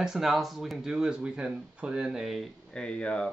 next analysis we can do is we can put in a, a, uh,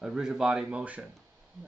a rigid body motion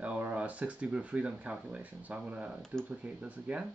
or a six degree freedom calculation. So I'm going to duplicate this again.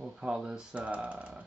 We'll call this uh,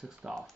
six DOF,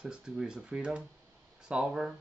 six degrees of freedom solver.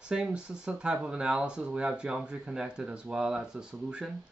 Same type of analysis, we have geometry connected as well as the solution,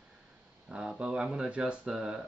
uh, but I'm going to adjust the,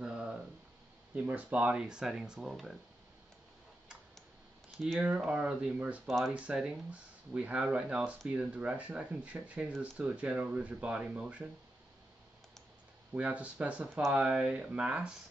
the immersed body settings a little bit. Here are the immersed body settings. We have right now speed and direction. I can ch change this to a general rigid body motion we have to specify mass.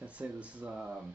Let's say this is um,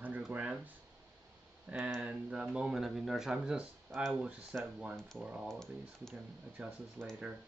100 grams and the moment of inertia. I'm just I will just set one for all of these. We can adjust this later.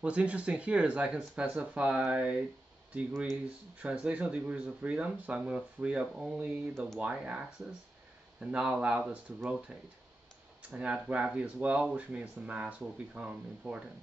What's interesting here is I can specify degrees, translational degrees of freedom. So I'm going to free up only the y-axis and not allow this to rotate and add gravity as well, which means the mass will become important.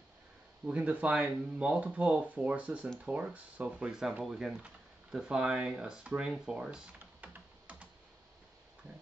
We can define multiple forces and torques. So for example, we can define a spring force. Okay.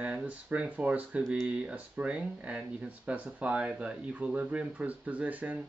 And the spring force could be a spring, and you can specify the equilibrium position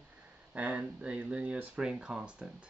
and a linear spring constant.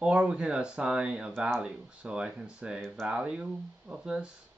Or we can assign a value. So I can say value of this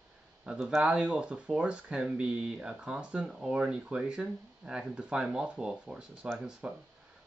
uh, the value of the force can be a constant or an equation, and I can define multiple forces. So I can,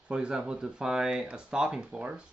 for example, define a stopping force,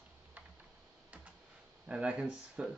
and I can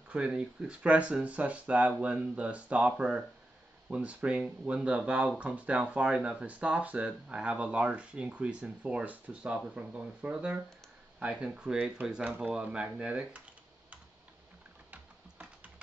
create an expression such that when the stopper, when the spring, when the valve comes down far enough, it stops it. I have a large increase in force to stop it from going further. I can create, for example, a magnetic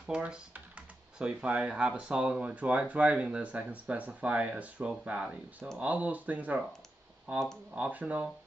force so if I have a solenoid dri driving this, I can specify a stroke value. So all those things are op optional.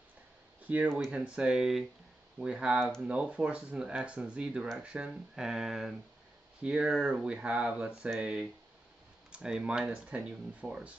Here we can say we have no forces in the x and z direction, and here we have, let's say, a minus 10 Newton force.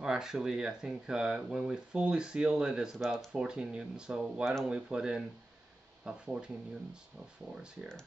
Or actually I think uh, when we fully seal it it's about 14 newtons so why don't we put in uh, 14 newtons of force here?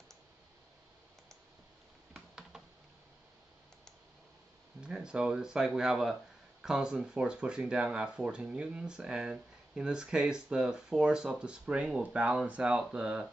Okay so it's like we have a constant force pushing down at 14 newtons and in this case the force of the spring will balance out the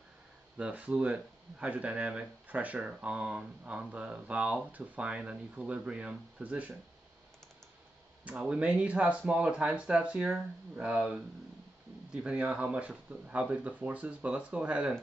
the fluid hydrodynamic pressure on on the valve to find an equilibrium position uh, we may need to have smaller time steps here, uh, depending on how much the, how big the force is. But let's go ahead and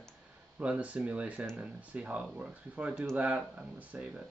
run the simulation and see how it works. Before I do that, I'm going to save it.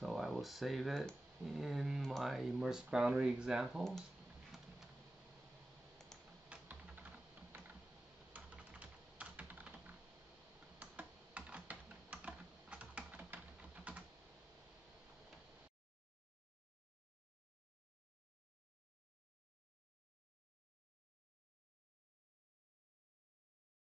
So I will save it in my immersed boundary examples.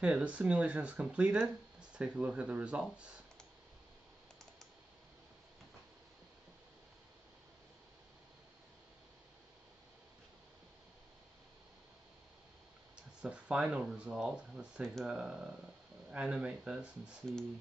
Okay, the simulation is completed. Let's take a look at the results. That's the final result. Let's take a animate this and see.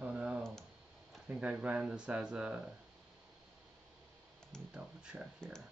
Oh no, I think I ran this as a. Let me double check here.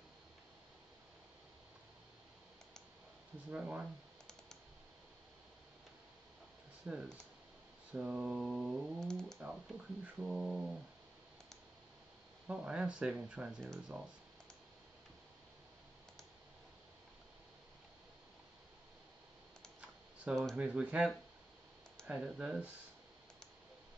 Is the right one? This is. So, output control. Oh, I am saving transient results. So it means we can't edit this.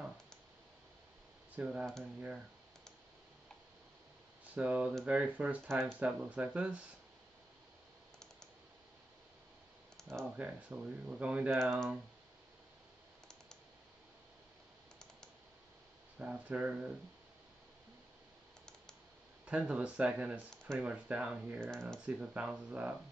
Huh. See what happened here. So the very first time step looks like this. Okay, so we, we're going down. So after a tenth of a second, it's pretty much down here, and let's see if it bounces up.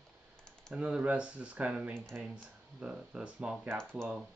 And then the rest just kind of maintains the, the small gap flow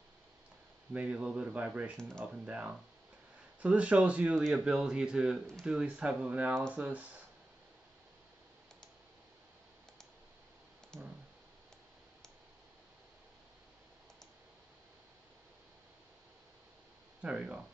maybe a little bit of vibration up and down. So this shows you the ability to do this type of analysis. Hmm. There we go.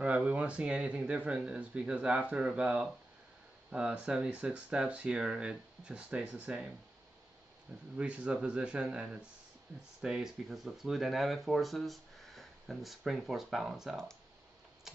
Alright, we won't see anything different is because after about uh, 76 steps here, it just stays the same. It reaches a position and it's, it stays because the fluid dynamic forces and the spring force balance out.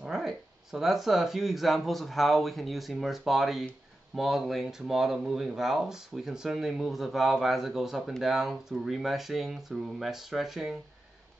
Alright, so that's a few examples of how we can use immersed body modeling to model moving valves. We can certainly move the valve as it goes up and down through remeshing, through mesh stretching.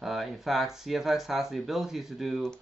Uh, in fact, CFX has the ability to do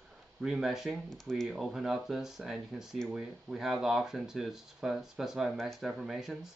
remeshing. If we open up this and you can see we, we have the option to specify mesh deformations.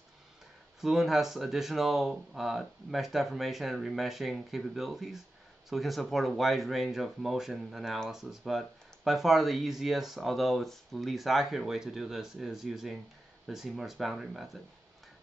Fluent has additional uh, mesh deformation and remeshing capabilities, so we can support a wide range of motion analysis. But by far the easiest, although it's the least accurate way to do this, is using the immersed boundary method.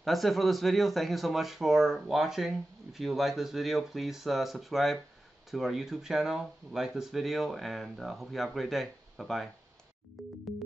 That's it for this video. Thank you so much for watching. If you like this video, please uh, subscribe to our YouTube channel, like this video, and uh, hope you have a great day. Bye-bye.